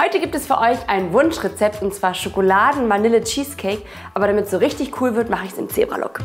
Heute gibt es für euch ein Wunschrezept und zwar Schokoladen-Vanille-Cheesecake. Aber damit es so richtig cool wird, mache ich es im Zebra-Look.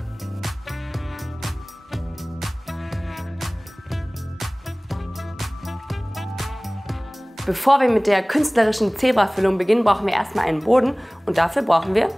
Bevor wir mit der künstlerischen Zebra-Füllung beginnen, brauchen wir erstmal einen Boden und dafür brauchen wir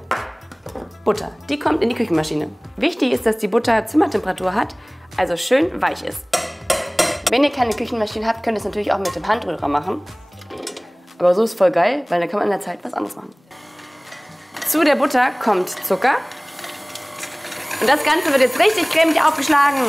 Butter. Die kommt in die Küchenmaschine. Wichtig ist, dass die Butter Zimmertemperatur hat, also schön weich ist. Wenn ihr keine Küchenmaschine habt, könnt ihr es natürlich auch mit dem Handrührer machen. Aber so ist voll geil, weil dann kann man in der Zeit was anderes machen. Zu der Butter kommt Zucker. Und das Ganze wird jetzt richtig cremig aufgeschlagen.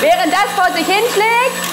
Während das vor sich hinschlägt,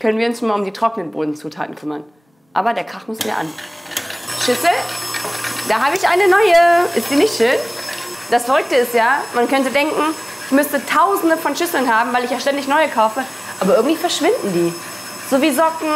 können wir uns schon mal um die trockenen Bodenzutaten kümmern. Aber der Krach muss wieder an. Schüssel, da habe ich eine neue. Ist die nicht schön? Das Verrückte ist ja, man könnte denken, ich müsste tausende von Schüsseln haben, weil ich ja ständig neue kaufe. Aber irgendwie verschwinden die. So wie Socken,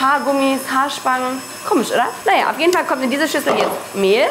Haargummis, Haarspangen. Komisch, oder? Naja, auf jeden Fall kommt in diese Schüssel jetzt Mehl,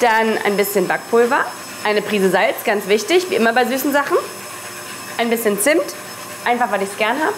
dann ein bisschen Backpulver, eine Prise Salz, ganz wichtig, wie immer bei süßen Sachen ein bisschen Zimt, einfach weil ich es gern habe.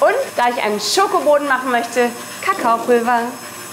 Und da ich einen Schokoboden machen möchte, Kakaopulver.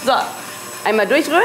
So, einmal durchrühren.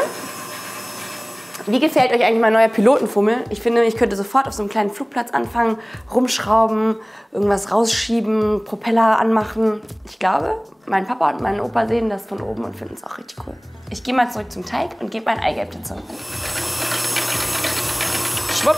Wie gefällt euch eigentlich mein neuer Pilotenfummel? Ich finde, ich könnte sofort auf so einem kleinen Flugplatz anfangen, rumschrauben, irgendwas rausschieben, Propeller anmachen. Ich glaube, mein Papa und mein Opa sehen das von oben und finden es auch richtig cool. Ich gehe mal zurück zum Teig und gebe mein Eigelb dazu. Schwupp.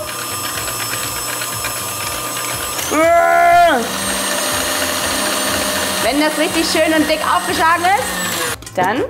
Wenn das richtig schön und dick aufgeschlagen ist, dann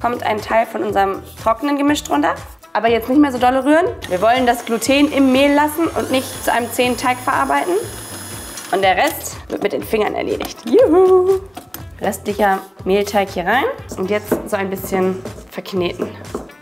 kommt ein Teil von unserem trockenen Gemisch drunter. Aber jetzt nicht mehr so dolle rühren. Wir wollen das Gluten im Mehl lassen und nicht zu einem zähen Teig verarbeiten. Und der Rest wird mit den Fingern erledigt. Juhu! Restlicher Mehlteig hier rein und jetzt so ein bisschen verkneten.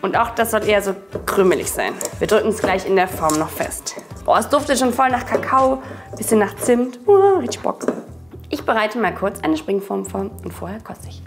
Und auch das soll eher so krümelig sein. Wir drücken es gleich in der Form noch fest. Boah, es duftet schon voll nach Kakao, bisschen nach Zimt. Oh, richtig Bock. Ich bereite mal kurz eine Springform vor und vorher koste ich.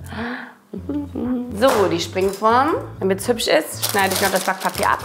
So, die Springform. Damit es hübsch ist, schneide ich noch das Backpapier ab.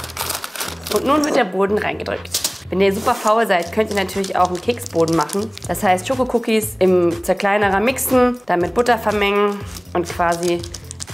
Und nun wird der Boden reingedrückt. Wenn ihr super faul seid, könnt ihr natürlich auch einen Keksboden machen. Das heißt Schokocookies im Zerkleinerer mixen, dann mit Butter vermengen und quasi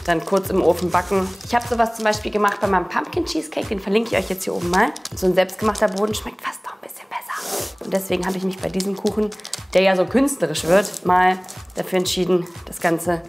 dann kurz im Ofen backen. Ich habe sowas zum Beispiel gemacht bei meinem Pumpkin Cheesecake, den verlinke ich euch jetzt hier oben mal. So ein selbstgemachter Boden schmeckt fast noch ein bisschen besser. Und deswegen habe ich mich bei diesem Kuchen, der ja so künstlerisch wird, mal dafür entschieden, das Ganze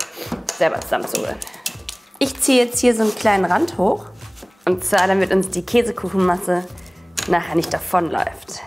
selber zusammenzurühren. Ich ziehe jetzt hier so einen kleinen Rand hoch. Und zwar, damit uns die Käsekuchenmasse nachher nicht davonläuft.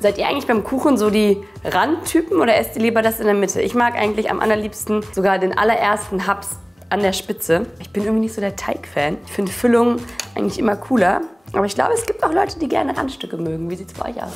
Seid ihr eigentlich beim Kuchen so die Randtypen oder esst ihr lieber das in der Mitte? Ich mag eigentlich am allerliebsten sogar den allerersten Haps an der Spitze. Ich bin irgendwie nicht so der Teig-Fan. Ich finde Füllungen eigentlich immer cooler. Aber ich glaube, es gibt auch Leute, die gerne Randstücke mögen. Wie sieht es bei euch aus?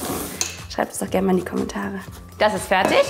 Schreibt es doch gerne mal in die Kommentare. Das ist fertig.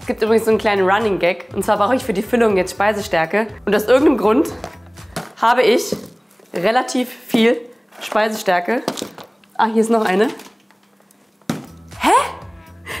Es gibt übrigens so einen kleinen Running Gag. Und zwar brauche ich für die Füllung jetzt Speisestärke. Und aus irgendeinem Grund habe ich relativ viel Speisestärke. Ah, hier ist noch eine. Hä?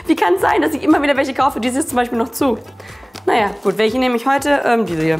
Wie kann es sein, dass ich immer wieder welche kaufe? Diese ist zum Beispiel noch zu. Naja, gut, welche nehme ich heute? Ähm, diese hier.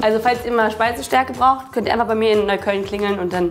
Also falls ihr mal Speisestärke braucht, könnt ihr einfach bei mir in Neukölln klingeln und dann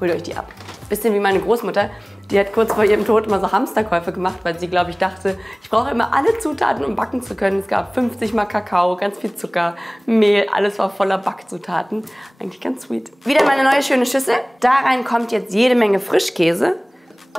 holt ihr euch die ab. Bisschen wie meine Großmutter. Die hat kurz vor ihrem Tod immer so Hamsterkäufe gemacht, weil sie, glaube ich, dachte, ich brauche immer alle Zutaten, um backen zu können. Es gab 50 mal Kakao, ganz viel Zucker, Mehl, alles war voller Backzutaten. Eigentlich ganz sweet. Wieder meine neue schöne Schüssel. Da rein kommt jetzt jede Menge Frischkäse.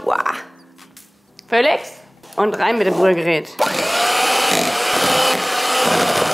Wow. Felix. Und rein mit dem Brüllgerät.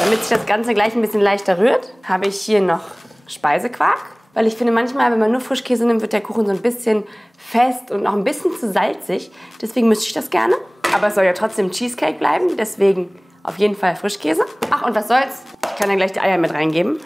Damit sich das Ganze gleich ein bisschen leichter rührt, habe ich hier noch Speisequark. Weil ich finde manchmal, wenn man nur Frischkäse nimmt, wird der Kuchen so ein bisschen fest und noch ein bisschen zu salzig. Deswegen mische ich das gerne. Aber es soll ja trotzdem Cheesecake bleiben, deswegen auf jeden Fall Frischkäse. Ach, und was soll's? Ich kann ja gleich die Eier mit reingeben.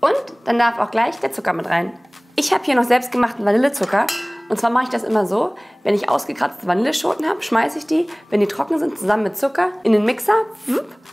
Und dann darf auch gleich der Zucker mit rein. Ich habe hier noch selbstgemachten Vanillezucker. Und zwar mache ich das immer so, wenn ich ausgekratzte Vanilleschoten habe, schmeiße ich die, wenn die trocken sind, zusammen mit Zucker in den Mixer.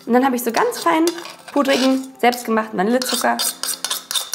Und dann habe ich so ganz feinen, pudrigen, selbstgemachten Vanillezucker.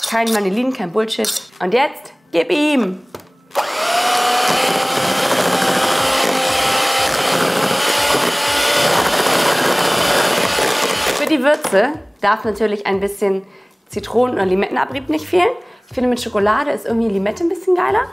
Kein Vanillin, kein Bullshit. Und jetzt, gib ihm! Für die Würze darf natürlich ein bisschen Zitronen- oder Limettenabrieb nicht fehlen. Ich finde, mit Schokolade ist irgendwie Limette ein bisschen geiler.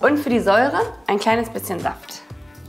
Und für die Säure ein kleines bisschen Saft.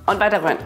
Und weiter rühren.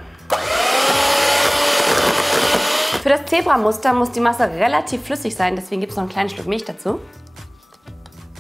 Für das Zebramuster muss die Masse relativ flüssig sein, deswegen gibt es noch einen kleinen Schluck Milch dazu.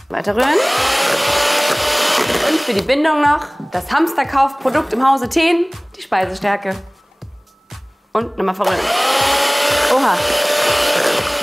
Weiter rühren. Und für die Bindung noch das Hamsterkaufprodukt im Hause Teen, die Speisestärke. Und nochmal verrühren. Oha.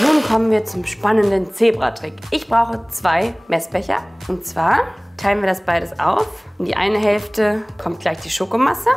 Nun kommen wir zum spannenden Zebratrick. Ich brauche zwei Messbecher. Und zwar teilen wir das beides auf. In die eine Hälfte kommt gleich die Schokomasse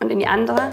und in die andere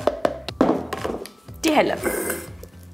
die helle.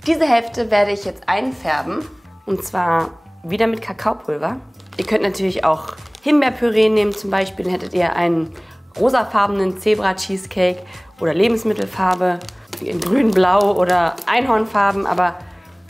Diese Hälfte werde ich jetzt einfärben. Und zwar wieder mit Kakaopulver. Ihr könnt natürlich auch Himbeerpüree nehmen zum Beispiel. Dann hättet ihr einen rosafarbenen Zebra-Cheesecake oder Lebensmittelfarbe in grün, blau oder Einhornfarben. Aber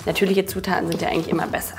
natürliche Zutaten sind ja eigentlich immer besser.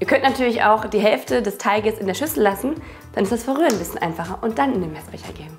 Ihr könnt natürlich auch die Hälfte des Teiges in der Schüssel lassen. Dann ist das Verrühren ein bisschen einfacher. Und dann in den Messbecher geben.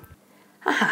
Aha.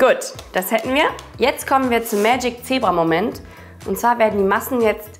Gut, das hätten wir. Jetzt kommen wir zum Magic Zebra Moment. Und zwar werden die Massen jetzt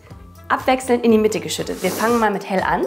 abwechselnd in die Mitte geschüttet. Wir fangen mal mit hell an.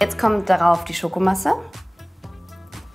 Jetzt kommt darauf die Schokomasse.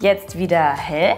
Jetzt wieder hell.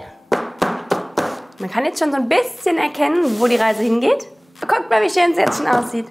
Man kann jetzt schon so ein bisschen erkennen, wo die Reise hingeht. Guckt mal, wie schön es jetzt schon aussieht.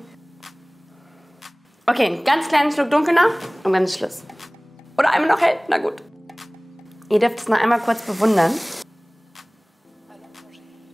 Okay, einen ganz kleinen Schluck dunkel noch und dann ist Schluss. Oder einmal noch hell, na gut. Ihr dürft es noch einmal kurz bewundern.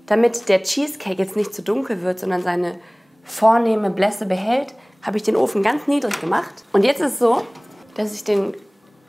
Damit der Cheesecake jetzt nicht zu dunkel wird, sondern seine vornehme Blässe behält, habe ich den Ofen ganz niedrig gemacht. Und jetzt ist es so, dass ich den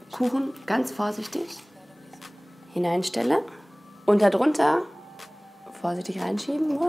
Kuchen ganz vorsichtig hineinstelle und darunter vorsichtig reinschieben.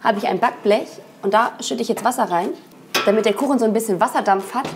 Habe ich ein Backblech und da schütte ich jetzt Wasser rein, damit der Kuchen so ein bisschen Wasserdampf hat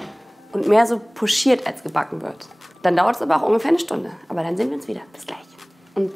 und mehr so puschiert als gebacken wird. Dann dauert es aber auch ungefähr eine Stunde. Aber dann sehen wir uns wieder. Bis gleich. Und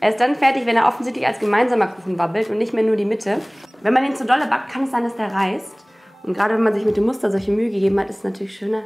er ist dann fertig, wenn er offensichtlich als gemeinsamer Kuchen wabbelt und nicht mehr nur die Mitte. Wenn man den zu dolle backt, kann es sein, dass der reißt. Und gerade wenn man sich mit dem Muster solche Mühe gegeben hat, ist es natürlich schöner,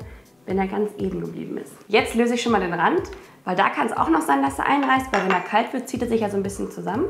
wenn er ganz eben geblieben ist. Jetzt löse ich schon mal den Rand, weil da kann es auch noch sein, dass er einreißt, weil wenn er kalt wird, zieht er sich ja so ein bisschen zusammen.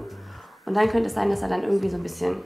Und dann könnte es sein, dass er dann irgendwie so ein bisschen...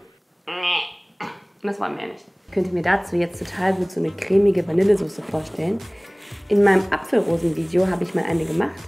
Und das wollen wir ja nicht. Ich könnte mir dazu jetzt total gut so eine cremige Vanillesoße vorstellen. In meinem Apfelrosen-Video habe ich mal eine gemacht.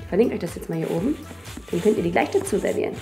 Ich verlinke euch das jetzt mal hier oben. Dann könnt ihr die gleich dazu servieren.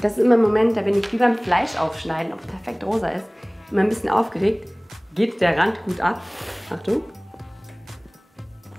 Das ist immer ein Moment, da bin ich wie beim Fleisch aufschneiden, ob es perfekt rosa ist, immer ein bisschen aufgeregt. Geht der Rand gut ab? Achtung.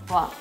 Boah,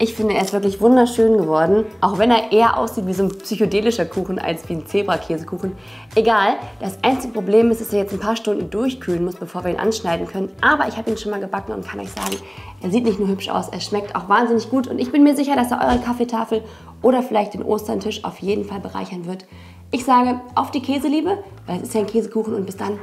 ich finde, er ist wirklich wunderschön geworden. Auch wenn er eher aussieht wie so ein psychedelischer Kuchen als wie ein Zebrakäsekuchen. Egal, das einzige Problem ist, dass er jetzt ein paar Stunden durchkühlen muss, bevor wir ihn anschneiden können. Aber ich habe ihn schon mal gebacken und kann euch sagen, er sieht nicht nur hübsch aus, er schmeckt auch wahnsinnig gut. Und ich bin mir sicher, dass er eure Kaffeetafel oder vielleicht den Osterntisch auf jeden Fall bereichern wird. Ich sage auf die Käseliebe, weil es ist ja ein Käsekuchen und bis dann.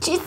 Tschüss!